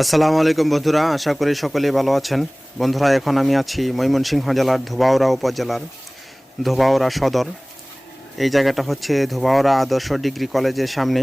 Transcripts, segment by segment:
আসসালামু আলাইকুম বন্ধুরা, আশা করি সকলেই ভালো আছেন। বন্ধুরা, এখন আমি আছি ময়মনসিংহ জেলার ধোবাউড়া উপজেলার ধোবাউড়া সদর। এই জায়গাটা হচ্ছে ধোবাউড়া আদর্শ ডিগ্রি কলেজের সামনে।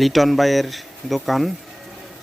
লিটন বাইয়ের দোকান।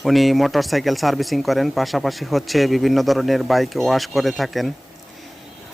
উনি মোটর সাইকেল সার্ভিসিং করেন, পাশাপাশি হচ্ছে বিভিন্ন ধরনের বাইক ওয়াশ করে থাকেন।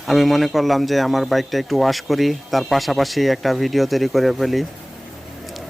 আমি মনে করলাম যে আমার বাইকটা একটু ওয়াশ করি, তার পাশাপাশি একটা ভিডিও তৈরি করে ফেলি।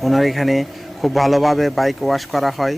ওনার এখানে খুব ভালোভাবে বাইক ওয়াশ করা হয়।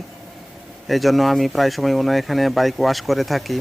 এই জন্য আমি প্রায় সময় ওনার এখানে বাইক ওয়াশ করে থাকি।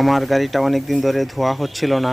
আমার গাড়িটা অনেক দিন ধরে ধোয়া হচ্ছিল না।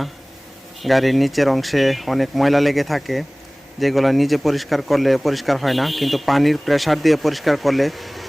গাড়ির নিচের অংশে অনেক ময়লা লেগে থাকে, যেগুলো নিজে পরিষ্কার করলে পরিষ্কার হয় না, কিন্তু পানির প্রেশার দিয়ে পরিষ্কার করলে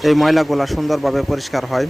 এই ময়লাগুলো সুন্দরভাবে পরিষ্কার হয়।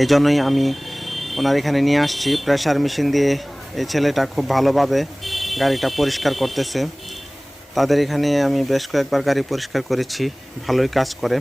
এই জন্যই আমি ওনার এখানে নিয়ে আসছি। প্রেশার মেশিন দিয়ে এই ছেলেটা খুব ভালোভাবে গাড়িটা পরিষ্কার করতেছে। তাদের এখানে আমি বেশ কয়েকবার গাড়ি পরিষ্কার করেছি। ভালোই কাজ করে।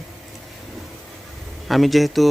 আমি যেহেতু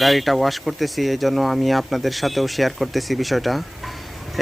গাড়িটা ওয়াশ করতেছি এই জন্য আমি আপনাদের সাথেও শেয়ার করতেছি বিষয়টা।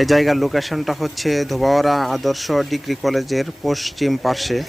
এই জায়গার লোকেশনটা হচ্ছে ধোবাওড়া আদর্শ ডিগ্রি কলেজের পশ্চিম পার্শ্বে।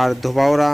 আর ধোবাওড়া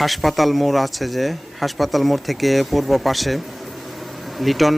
হাসপাতাল মোড় আছে যে, হাসপাতাল মোড় থেকে পূর্ব পাশে লিটন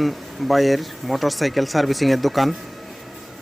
বাইয়ের মোটরসাইকেল সার্ভিসিংয়ের দোকান।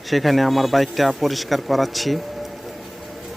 সেখানে আমার বাইকটা পরিষ্কার করাচ্ছি।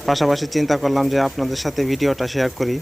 পাশাপাশি চিন্তা করলাম যে আপনাদের সাথে ভিডিওটা শেয়ার করি।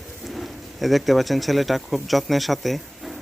দেখতে পাচ্ছেন ছেলেটা খুব যত্নের সাথে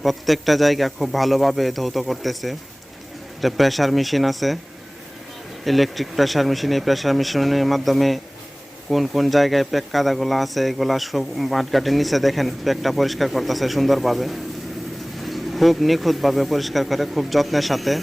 প্রত্যেকটা জায়গা খুব ভালোভাবে ধৌত করতেছে। এটা প্রেশার মেশিন আছে। ইলেকট্রিক প্রেশার মেশিন এই প্রেশার মেশিনের মাধ্যমে কোন কোন জায়গায় পেক কাদাগুলো আছে, এগুলা সব মাঠঘাটের নিচে দেখেন পেকটা পরিষ্কার করতেছে সুন্দরভাবে। খুব নিখুঁতভাবে পরিষ্কার করে, খুব যত্নের সাথে।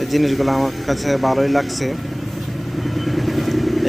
এই জিনিসগুলো আমার কাছে ভালোই লাগছে।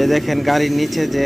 এই দেখেন গাড়ির নিচে যে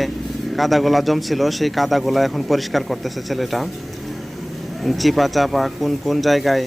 কাদাগুলা জমছিল, সেই কাদাগুলা এখন পরিষ্কার করতেছে ছেলেটা। চিপা চাপা, কোন কোন জায়গায়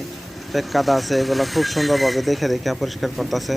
পেক কাদা আছে, এগুলো খুব সুন্দরভাবে দেখে দেখে পরিষ্কার করতেছে।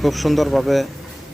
খুব সুন্দরভাবে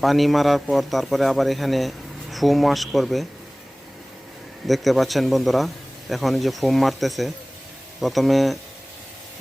পানি মারার পর তারপরে আবার এখানে ফোম ওয়াশ করবে। দেখতে পাচ্ছেন বন্ধুরা, এখন যে ফোম মারতেছে। প্রথমে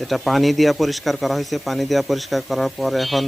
এটা পানি দিয়া পরিষ্কার করা হয়েছে। পানি দিয়া পরিষ্কার করার পর এখন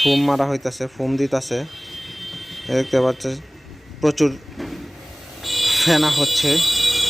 ফোম মারা হইতাছে ফোম দিতাছে। দেখতে পাচ্ছেন প্রচুর ফেনা হচ্ছে।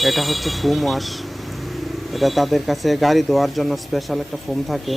এটা হচ্ছে ফোম ওয়াশ এটা তাদের কাছে গাড়ি ধোয়ার জন্য স্পেশাল একটা ফোম থাকে।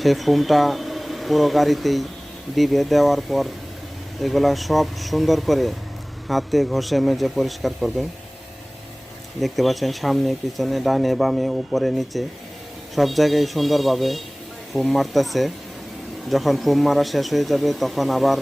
সেই ফোমটা পুরো গাড়িতেই দিবে। দেওয়ার পর এগুলা সব সুন্দর করে হাতে ঘষে মেজে পরিষ্কার করবে। দেখতে পাচ্ছেন সামনে, পিছনে, ডানে, বামে, উপরে, নিচে সব জায়গায় সুন্দরভাবে ফোম মারতেছে। যখন ফোম মারা শেষ হয়ে যাবে, তখন আবার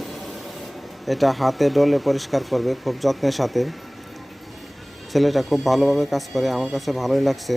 এটা হাতে ডলে পরিষ্কার করবে, খুব যত্নের সাথে। ছেলেটা খুব ভালোভাবে কাজ করে, আমার কাছে ভালোই লাগছে।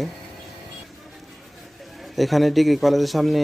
এখানে ডিগ্রি কলেজের সামনে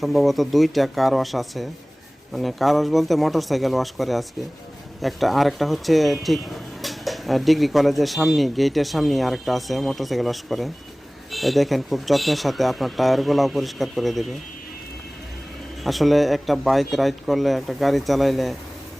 সম্ভবত দুইটা কার ওয়াশ আছে। মানে কার ওয়াশ বলতে মোটর সাইকেল ওয়াশ করে আজকে। একটা, আরেকটা হচ্ছে ঠিক ডিগ্রি কলেজের সামনে, গেটের সামনে আরেকটা আছে মোটর সাইকেল ওয়াশ করে। এই দেখেন খুব যত্নের সাথে আপনার টায়ারগুলোও পরিষ্কার করে দেবে। আসলে একটা বাইক রাইড করলে, একটা গাড়ি চালাইলে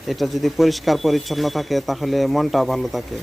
এটা যদি পরিষ্কার পরিচ্ছন্ন থাকে, তাহলে মনটাও ভালো থাকে।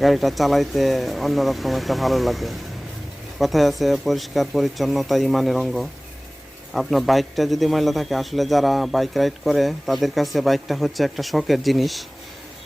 গাড়িটা চালাইতে অন্যরকম একটা ভালো লাগে। কথায় আছে, পরিষ্কার পরিচ্ছন্নতা ইমানের অঙ্গ। আপনার বাইকটা যদি ময়লা থাকে, আসলে যারা বাইক রাইড করে, তাদের কাছে বাইকটা হচ্ছে একটা শখের জিনিস।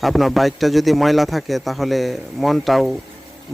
আপনার বাইকটা যদি ময়লা থাকে, তাহলে মনটাও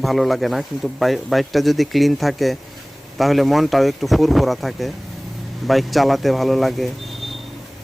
ভালো লাগে না। কিন্তু বাই- বাইকটা যদি ক্লিন থাকে, তাহলে মনটাও একটু ফুরফুরা থাকে। বাইক চালাতে ভালো লাগে,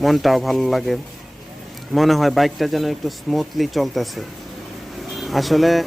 মনটাও ভালো লাগে। মনে হয় বাইকটা যেন একটু স্মুথলি চলতেছে। আসলে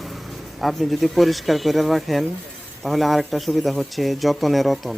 আপনি যদি পরিষ্কার করে রাখেন, তাহলে আরেকটা সুবিধা হচ্ছে যতনে রতন।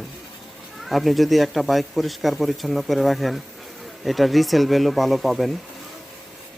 আপনি যদি একটা বাইক পরিষ্কার পরিচ্ছন্ন করে রাখেন, এটা রিসেল ভ্যালু ভালো পাবেন।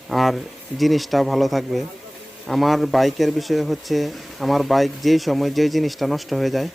আর জিনিসটা ভালো থাকবে। আমার বাইকের বিষয় হচ্ছে, আমার বাইক যেই সময় যেই জিনিসটা নষ্ট হয়ে যায়,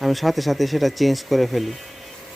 আমি সাথে সাথে সেটা চেঞ্জ করে ফেলি।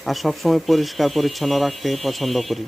আর সব সময় পরিষ্কার পরিচ্ছন্ন রাখতে পছন্দ করি।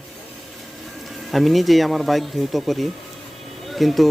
আমি নিজেই আমার বাইক ধৌত করি, কিন্তু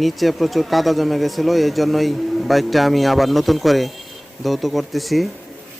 নিচে প্রচুর কাদা জমে গেছিল, এই জন্যই বাইকটা আমি আবার নতুন করে ধৌত করতেছি।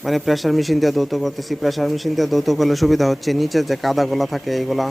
মানে প্রেশার মেশিন দিয়ে ধৌত করতেছি। প্রেশার মেশিন দিয়ে ধৌত করলে সুবিধা হচ্ছে নিচে যে কাদাগুলো থাকে এইগুলা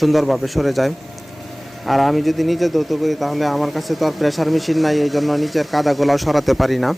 সুন্দরভাবে সরে যায়। আর আমি যদি নিচে ধৌত করি, তাহলে আমার কাছে তো আর প্রেশার মেশিন নাই, এই জন্য নিচের কাদাগুলাও সরাতে পারি না।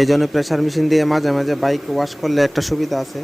এই জন্য প্রেশার মেশিন দিয়ে মাঝে মাঝে বাইক ওয়াশ করলে একটা সুবিধা আছে।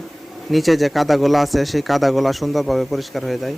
নিচে যে কাদাগুলো আছে, সেই কাদাগুলো সুন্দরভাবে পরিষ্কার হয়ে যায়।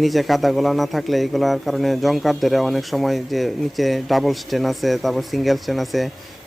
নিচে কাদাগুলা না থাকলে এগুলার কারণে জংকার ধরে অনেক সময় যে নিচে ডাবল স্টেন আছে, তারপর সিঙ্গেল স্টেন আছে,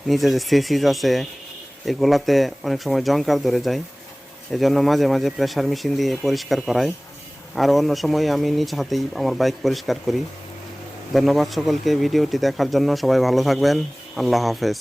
নিচে যে সেসিস আছে, এগুলাতে অনেক সময় জংকার ধরে যায়। এই জন্য মাঝে মাঝে প্রেশার মেশিন দিয়ে পরিষ্কার করাই। আর অন্য সময় আমি নিজ হাতেই আমার বাইক পরিষ্কার করি। ধন্যবাদ সকলকে, ভিডিওটি দেখার জন্য সবাই ভালো থাকবেন। আল্লাহ হাফেজ।